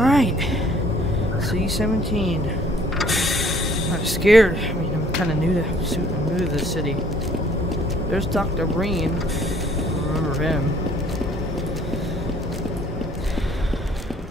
Alright. C-17. I'm scared. I mean, I'm kind of new to new to the city. There's Dr. Breen. Remember him.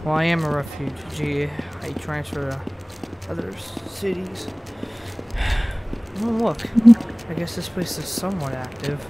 Well, I am a refugee. I transfer to other cities. Oh, look. I guess this place is somewhat active.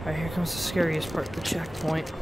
Alright, here comes the scariest part, the checkpoint.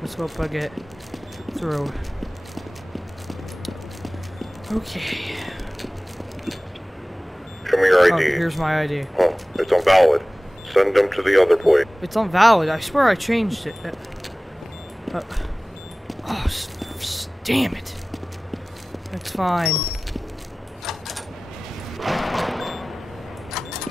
Let's hope I get through. Okay. Show me your ID. Oh, here's my ID. Oh, it's invalid. Send them to the other place. It's invalid. I swear I changed it. Uh, uh, oh, damn it. It's fine.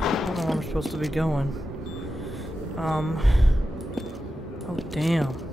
I don't know where I'm supposed to be going. Um. Oh, damn.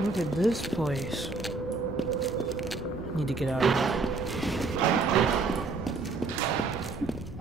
Look at this place. Need to get out of here.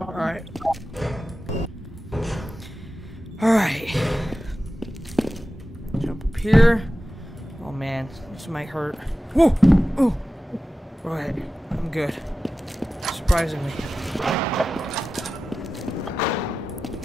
Alright. Alright. Jump up here. Oh man, this might hurt. Whoa! Oh! Alright, I'm good. Surprisingly.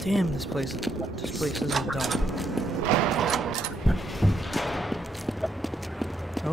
Damn, this place this place isn't done.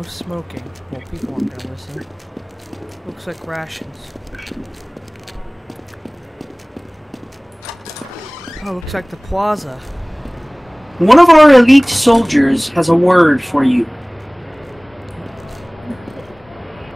No smoking. Well, people aren't gonna listen. Looks like rations. Oh, looks like the plaza. One of our elite soldiers has a word for you.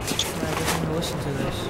I guess I'm listen to this.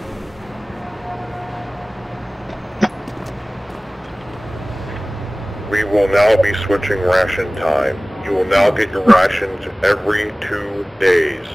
We will now be switching ration time. You will now get your rations every two days.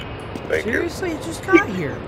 Thank you. Seriously, it just got here.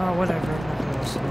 Oh, whatever. I'm not gonna listen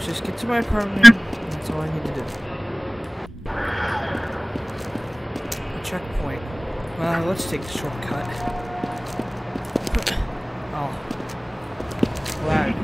just get to my apartment. That's all I need to do. A checkpoint. Well, let's take the shortcut. Oh. Lag.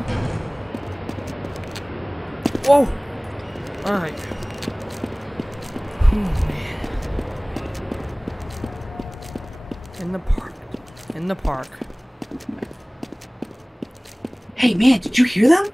Whoa! Alright. Oh man. In the park. In the park. Hey man, did you hear them?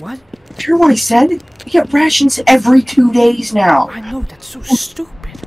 What? Did you hear what I said? We get rations every two days now. I know, that's so oh. stupid.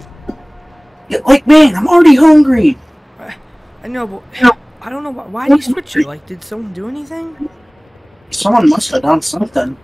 Like man, I'm already hungry. Uh, I know, but I don't know why. Why did he switch it? Like, did someone do anything? Someone must have done something.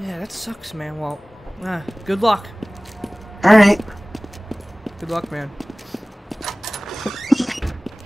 Yeah, that sucks, man. Well, ah, good luck. Alright. Good luck, man.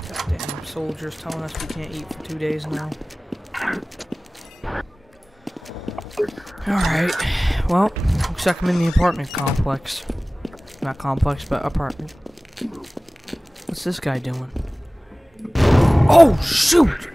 Goddamn soldiers telling us we can't eat for two days now. Alright. Well, looks like I'm in the apartment complex. Not complex, but apartment. What's this guy doing? Oh, shoot!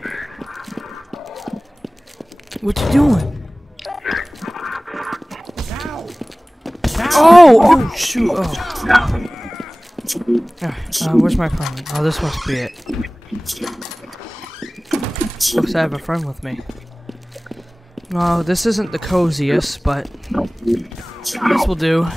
What you doing? Oh, oh, shoot. Oh. Uh, where's my apartment? Oh, this must be it. Looks I have a friend with me. No, this isn't the coziest, but this will do.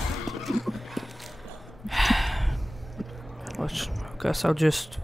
Let's, guess I'll just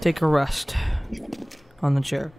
take a rest on the chair.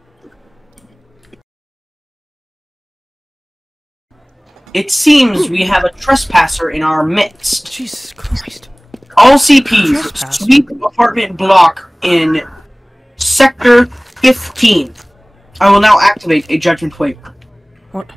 It seems we have a trespasser in our midst. Jesus Christ. All CPs, Trespasser? sweep apartment block in Sector 15. I will now activate a judgment wave. What?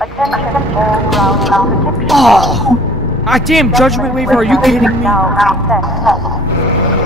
Attention all ground now protection. Oh! Ah, damn judgment waiver, are you kidding me? Now reset.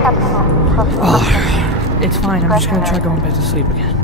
Capsule Oh, it's fine, I'm just gonna try going back to sleep again.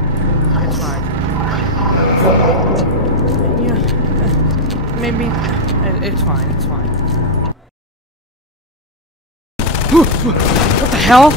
It's fine. Maybe. it- It's fine, it's fine. What the hell?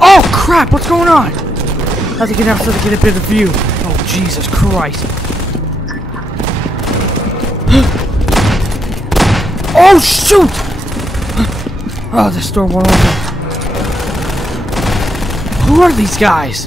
Oh crap, what's going on? I have to get outside to get a bit of view. Oh Jesus Christ. oh shoot! Oh, this door won't open. Who are these guys?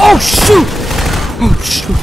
Oh shoot! Oh shoot!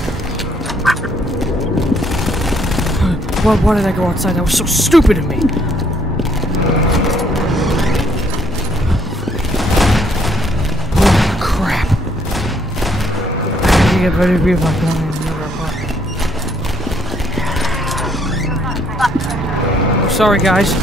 Why, why did I go outside? That was so stupid of me. Oh crap! I think I better be if I don't Oh, sorry guys.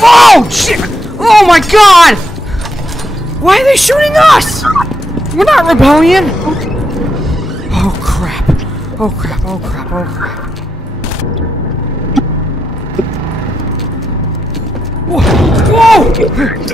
Oh shit! Oh my god! Why are they shooting us? We're not rebellion! Oh crap. Oh crap, oh crap, oh. Whoa! Whoa!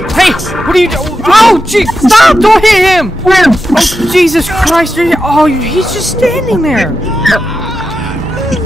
Hey! What are you doing? Oh, gee! Stop! Don't hit him! Oh, Jesus Christ! Are you, oh, he's just standing there!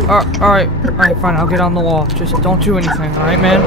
Uh, alright, alright, fine, I'll get on the wall. Just don't do anything, alright, man?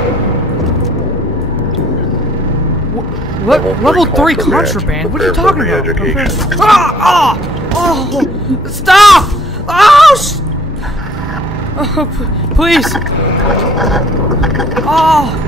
What? Level three contraband. What are you talking about? Ah! Ah! Oh! Stop! Oh! Oh, please! Oh!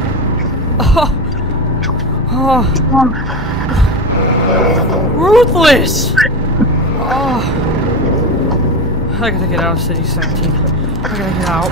Oh! Oh! Ruthless! Oh! I gotta get out of City 17. I gotta get out.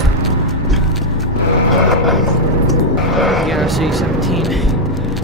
Get out of City 17.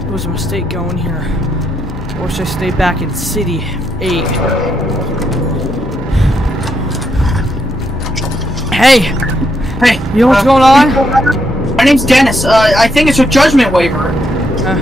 It was a mistake going here. I wish I stayed back in City 8. Hey! Hey, You know what's uh, going on? My name's Dennis. Uh, I think it's a judgment waiver. Uh,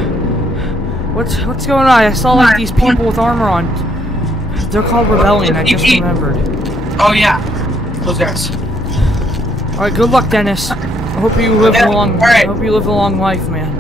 what's what's going on? I saw like these people with armor on. They're called Rebellion, I just remembered. Oh yeah, those guys. Alright, good luck, Dennis. I hope you live Yeah, a long all right. I hope you live a long life, man.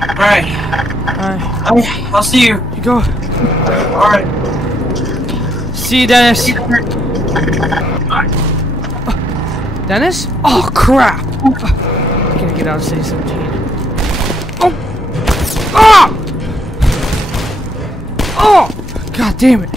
All right, Alright, Okay, I'll see you. you go. All right. See you, Dennis. Dennis? Oh crap! I gotta get out of City 17. Oh! Ah! Oh! God damn it!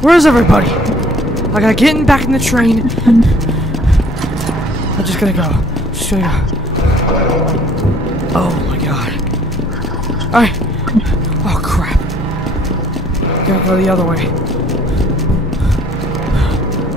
Where's everybody? I gotta get in back in the train. I'm just gonna go. Just gonna go. Oh my god. Alright. Oh crap. Gotta go the other way.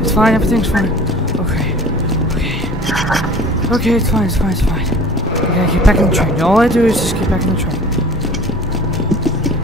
It's fine, everything's fine. Okay. Okay. Okay, it's fine, it's fine, it's fine. Gotta get back in the train. All I do is just get back in the train.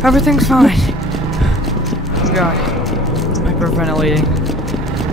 Everything's fine. Oh god. I'm hyperventilating.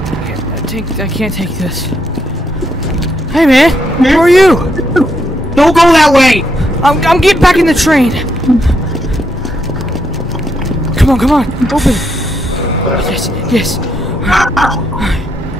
I can't, I, take, I can't take this. Hey man! Who are you? Don't go that way. I'm, I'm getting back in the train! Come on, come on! Open! Yes, yes!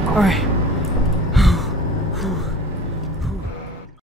Alright.